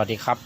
สวัสดีครับ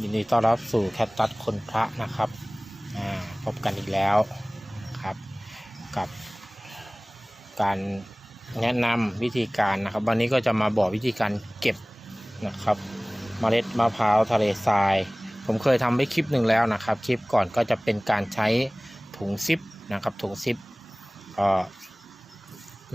ยินดีต้อนรับสู่แคทตัสคนพระนะครับพบกันอีกแล้วครับ กับการแนะนำวิธีการนะครับ วันนี้ก็จะมาบอกวิธีการเก็บนะครับเมล็ดมะพร้าวทะเลทราย ผมเคยทำไปคลิปหนึ่งแล้วนะครับ คลิปก่อนก็จะเป็นการใช้ถุงซิปนะครับถุงซิป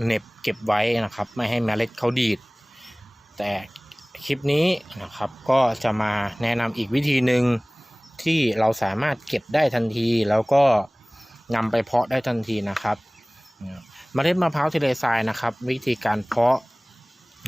เน็บเก็บไว้นะครับ ไม่ให้เมล็ดเขาดีด แต่ คลิปนี้นะครับก็จะมาแนะนำอีกวิธีหนึ่งที่เราสามารถเก็บได้ทันที แล้วก็นำไปเพาะได้ทันทีนะครับเมล็ดมะพร้าวทะเลทรายนะครับ วิธีการเพาะ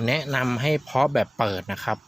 แนะนำให้เพาะแบบเปิดนะครับ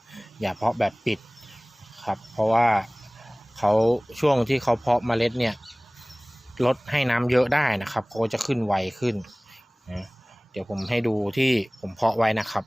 อย่าเพาะแบบปิดครับเพราะว่าเขาช่วงที่เขาเพาะเมล็ดเนี่ยลดให้น้ำเยอะได้นะครับเขาจะขึ้นไวขึ้นนะเดี๋ยวผมให้ดูที่ผมเพาะไว้นะครับ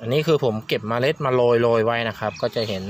อันนี้คือผมเก็บเมล็ดมาโรยโรยไว้นะครับ ก็จะเห็น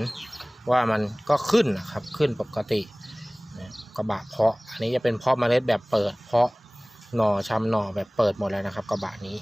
ว่ามันก็ขึ้นนะครับขึ้นปกติกระบะเพาะ อันนี้จะเป็นเพาะเมล็ดแบบเปิด เพาะหน่อชำหน่อแบบเปิดหมดแล้วนะครับ กระบะนี้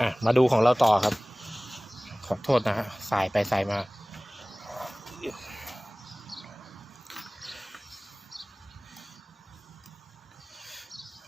อะมาดูของเราต่อครับ ขอโทษนะฮะสายไปสายมา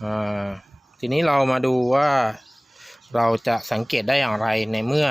อ่า ทีนี้เรามาดูว่าเราจะสังเกตได้อย่างไรในเมื่อ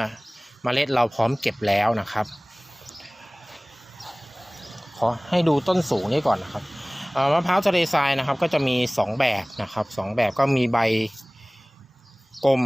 เมล็ดเราพร้อมเก็บแล้วนะครับ ขอให้ดูต้นสูงนี้ก่อนนะครับมะพร้าวทะเลทรายนะครับ ก็จะมีสองแบบนะครับสองแบบก็มีใบกลม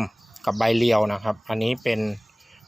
กับใบเรียวนะครับ อันนี้เป็น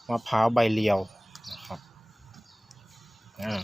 มะพร้าวใบเรียวนะครับอ่า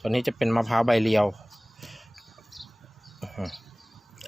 ตัวนี้จะเป็นมะพร้าวใบเรียว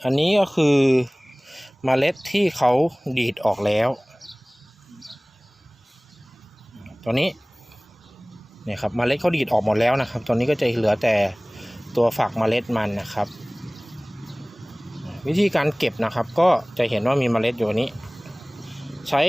อันนี้ก็คือ เมล็ดที่เขาดีดออกแล้ว ตัวนี้เนี่ยครับเมล็ดเขาดีดออกหมดแล้วนะครับตัวนี้ก็จะเหลือแต่ตัวฝักเมล็ดมันนะครับ วิธีการเก็บนะครับ ก็จะเห็นว่ามีเมล็ดอยู่นี้ ใช้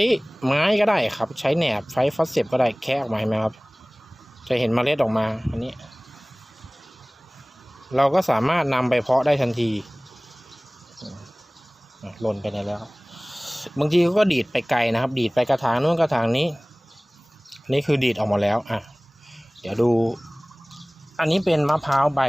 ไม้ก็ได้ครับ ใช้แหนบไฟฟอสเซปก็ได้แคะออกมาเห็นไหมครับ จะเห็นเมล็ดออกมาอันนี้ เราก็สามารถนำไปเพาะได้ทันที หล่นไปไหนแล้วครับบางทีเขาก็ดีดไปไกลนะครับ ดีดไปกระถางนู้นกระถางนี้นนี้คือดีดออกมาแล้วอะเดี๋ยวดู อันนี้เป็นมะพร้าวใบ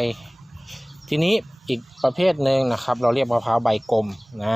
ทีนี้อีกประเภทหนึ่งนะครับ เราเรียกมะพร้าวใบกลมนะ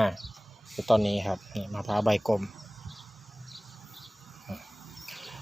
คือตอนนี้ครับนี่มะพร้าวใบกลม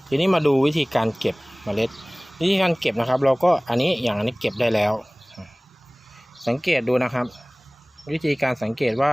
ทีนี้มาดูวิธีการเก็บเมล็ด วิธีการเก็บนะครับ เราก็อันนี้อย่างอันนี้เก็บได้แล้ว สังเกตดูนะครับ วิธีการสังเกตว่า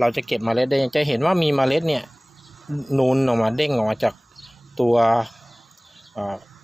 เราจะเก็บมเมล็ดได้จะเห็นว่ามีมเมล็ดเนี่ยนูนออกมาเด้งออกมาจากตัว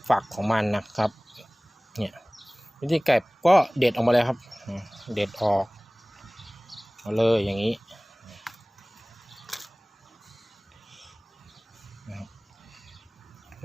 ฝักของมันนะครับเนี่ยวิธีเก็บก็เด็ดออกมาเลยครับ เด็ดออกมาเลยอย่างนี้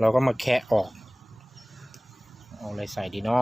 เราก็มาแคะออก เอาอะไรใส่ดีนอ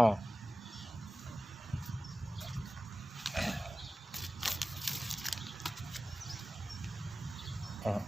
ครับ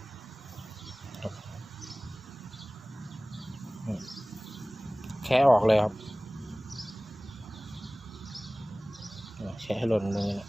แค่ออกเลยครับแค่หล่นมือนะ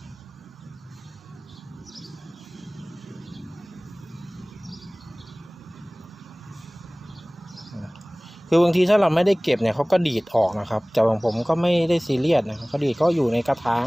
คือบางทีถ้าเราไม่ได้เก็บเนี่ยเขาก็ดีดออกนะครับแต่ของผมก็ไม่ได้ซีเรียสนะครับเขาดีดก็อยู่ในกระถาง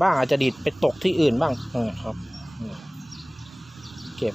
บ้างอาจจะดีดไปตกที่อื่นบ้างนะครับ เก็บ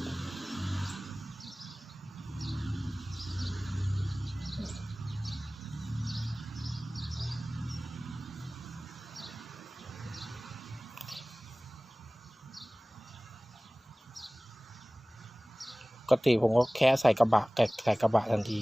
กติผมก็แค่ใส่กระบะแกะใส่กระบะทันที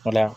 หมดแล้ว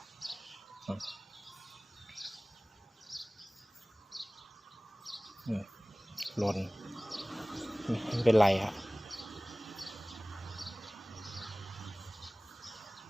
หล่นไม่เป็นไรครับ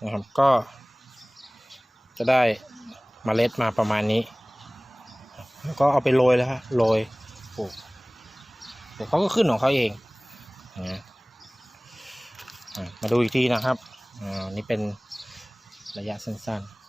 นะครับก็ จะได้มเมล็ดมาประมาณนี้ แล้วก็เอาไปโรยแล้วฮะโรยปลูก เขาก็ขึ้นของเขาเองนะอะมาดูอีกทีนะครับอ่านี่เป็นระยะสั้นๆ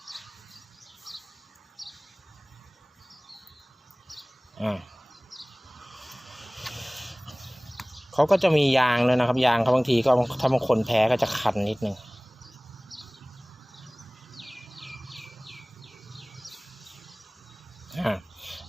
อ่าเขาก็จะมียางเลยนะครับ ยางเขาบางทีก็ถ้าบางคนแพ้ก็จะคันนิดนึงอ่า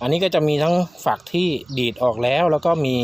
อันนี้ก็จะมีทั้งฝักที่ดีดออกแล้วแล้วก็มี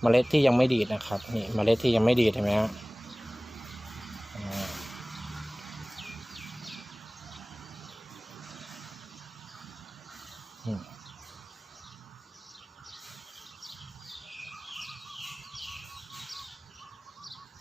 เมล็ดที่ยังไม่ดีดนะครับนี่เมล็ดที่ยังไม่ดีดเห็นไหมฮะ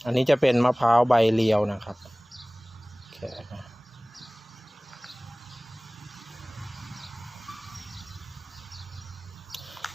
อันนี้จะเป็นมะพร้าวใบเรียวนะครับโอเคนะ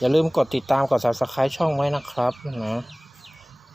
อย่าลืมกดติดตามกด subscribe ช่องไว้นะครับนะ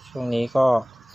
ช่วงนี้ก็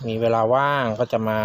มีเวลาว่างก็จะมา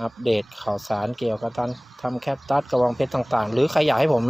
อัปเดตข่าวสารเกี่ยวกับการทำแคปตัสกระบองเพชรต่างๆ หรือใครอยากให้ผม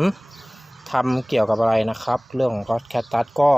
ทำเกี่ยวกับอะไรนะครับ เรื่องของแคปตัสก็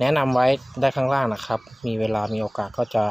แนะนำไว้ได้ข้างล่างนะครับ มีเวลามีโอกาสก็จะ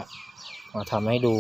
มาทำให้ดู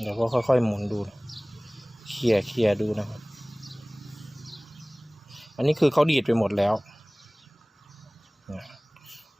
เดี๋ยวก็ค่อยๆหมุนดูเคลียร์เคลียร์ดูนะครับ อันนี้คือเขาดีดไปหมดแล้ว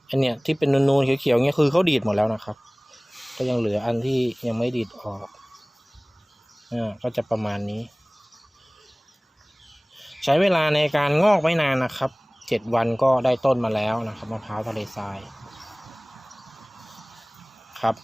อันเนี้ยที่เป็นนูนๆเขียวๆเงี้ยคือเขาดีดหมดแล้วนะครับ ก็ยังเหลืออันที่ยังไม่ดีดออกอ่าก็จะประมาณนี้ ใช้เวลาในการงอกไม่นานนะครับเจ็ดวันก็ได้ต้นมาแล้วนะครับมะพร้าวทะเลทรายครับ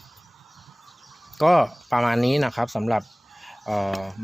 ก็ประมาณนี้นะครับสำหรับ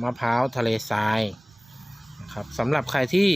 มะพร้าวทะเลทรายนะครับสำหรับใครที่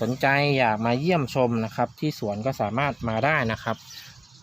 สนใจอยากมาเยี่ยมชมนะครับ ที่สวนก็สามารถมาได้นะครับ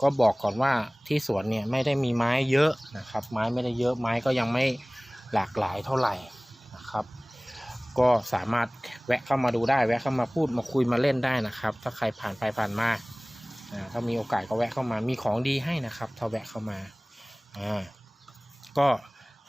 ก็บอกก่อนว่าที่สวนเนี่ยไม่ได้มีไม้เยอะนะครับ ไม้ไม่ได้เยอะไม้ก็ยังไม่หลากหลายเท่าไหร่นะครับ ก็สามารถแวะเข้ามาดูได้แวะเข้ามาพูดมาคุยมาเล่นได้นะครับ ถ้าใครผ่านไปผ่านมาอ่าถ้ามีโอกาสก็แวะเข้ามามีของดีให้นะครับ ถ้าแวะเข้ามาอ่า ก็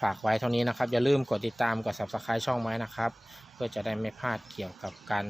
ฝากไว้เท่านี้นะครับ อย่าลืมกดติดตามกด subscribe ช่องไว้นะครับ เพื่อจะได้ไม่พลาดเกี่ยวกับการ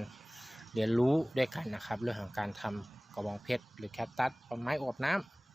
เรียนรู้ด้วยกันนะครับ เรื่องของการทำกระบองเพชรหรือแคตตัสไม้อบน้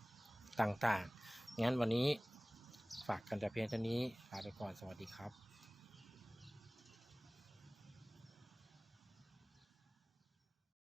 ำต่างๆงั้นวันนี้ฝากกันแต่เพียงเท่านี้ลาไปก่อนสวัสดีครับ